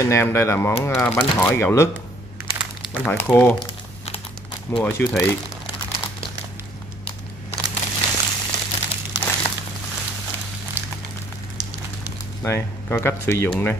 với anh em đây là món à, bánh hỏi gạo lứt. Bánh hỏi khô mua ở siêu thị. Đây có cách sử dụng đây.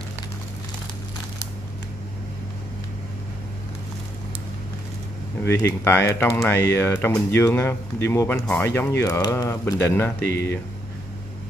Vì hiện tại ở trong này à, trong Bình Dương á, đi mua bánh hỏi giống như ở Bình Định á, thì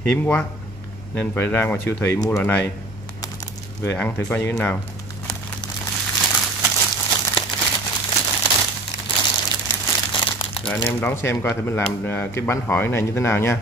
hiếm quá. Nên phải ra ngoài siêu thị mua loại này về ăn thử coi như thế nào. Rồi anh em đón xem coi thì mình làm à, cái bánh hỏi này như thế nào nha.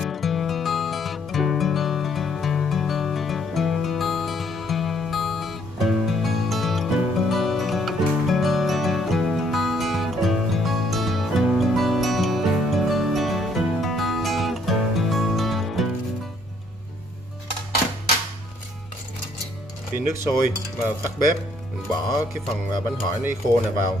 Khi nước sôi và tắt bếp. Mình bỏ cái phần à, bánh hỏi nó khô này vào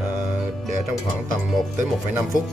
à, để trong khoảng tầm 1 tới 1,5 phút.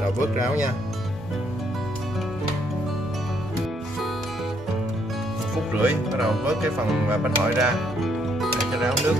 Rồi vớt ráo nha. Một phút rưỡi bắt đầu vớt cái phần à, bánh hỏi ra. Để cho ráo nước.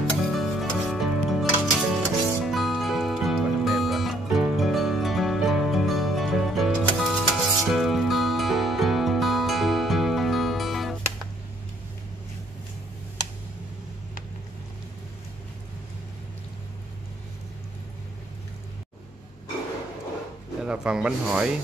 Đây là phần bánh hỏi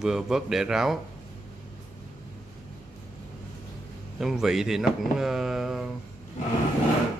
vừa vớt để ráo. Hương vị thì nó cũng ờ,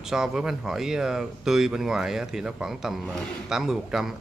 so với bánh hỏi ờ, tươi bên ngoài thì nó khoảng tầm ờ, 80 100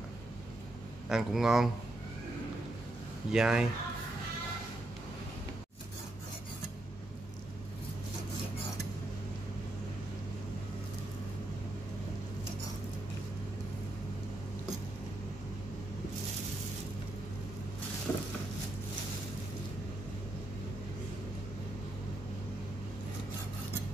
ăn cũng ngon. Dai.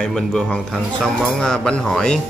Vậy mình vừa hoàn thành xong món à, bánh hỏi.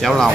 Cháo lòng.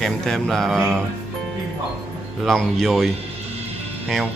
Kèm thêm là lòng dồi heo.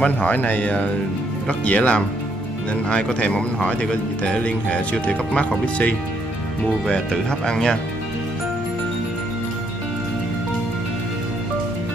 Bánh hỏi này à, rất dễ làm, nên ai có thèm bánh hỏi thì có thể liên hệ siêu thị cấp mát hoặc Bixi, mua về tự hấp ăn nha.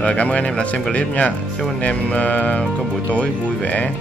Rồi, cảm ơn anh em đã xem clip nha. Chúc anh em ờ, có buổi tối vui vẻ.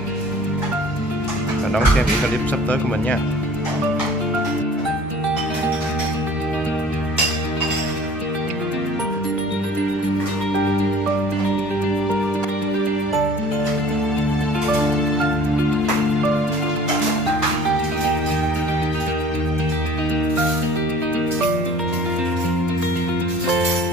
Và đón xem những clip sắp tới của mình nha.